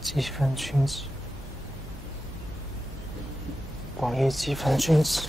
积分君子，广义积分君子。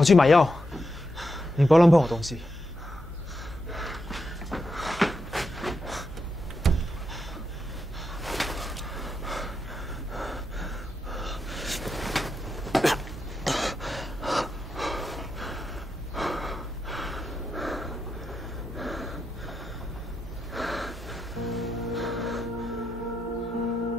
我去买药，你不要乱碰我东西。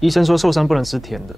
医生说受伤不能吃甜的，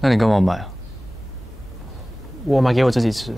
那你干嘛买啊？我买给我自己吃。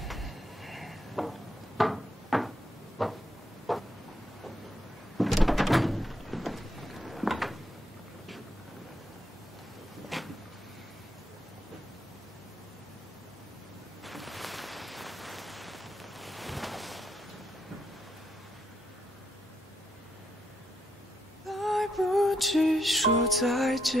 来不及说再见，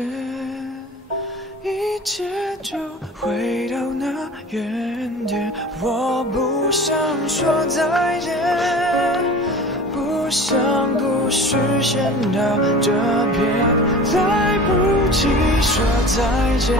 一切就回到那原点。我不想说再见，不想故事先到这边。来不及说再见，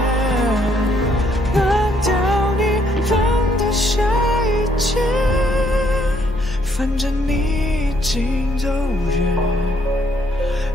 难道你放得下一切？反正你已经走远。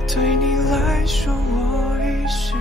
对你来说，我已是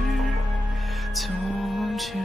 从前。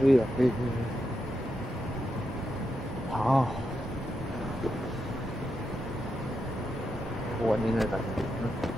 可以了，可以，可以，好，我应该打嗯。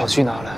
跑去哪了？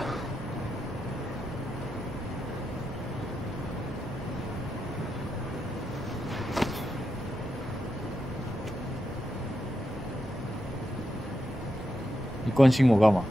你关心我干嘛？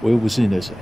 我又不是你的谁。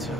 偷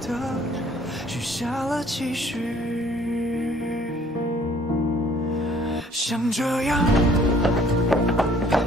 偷的许下了期许，像这样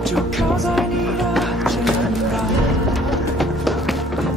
就靠在你的肩膀，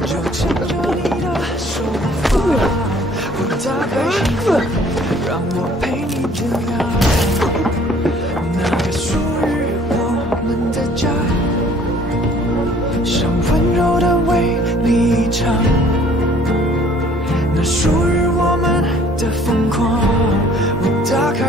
就牵着你的手不放，我打开心房，让我陪你这样，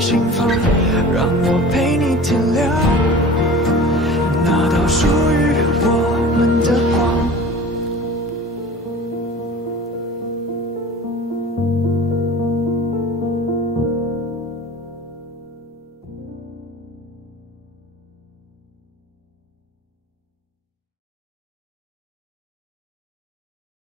心房让我陪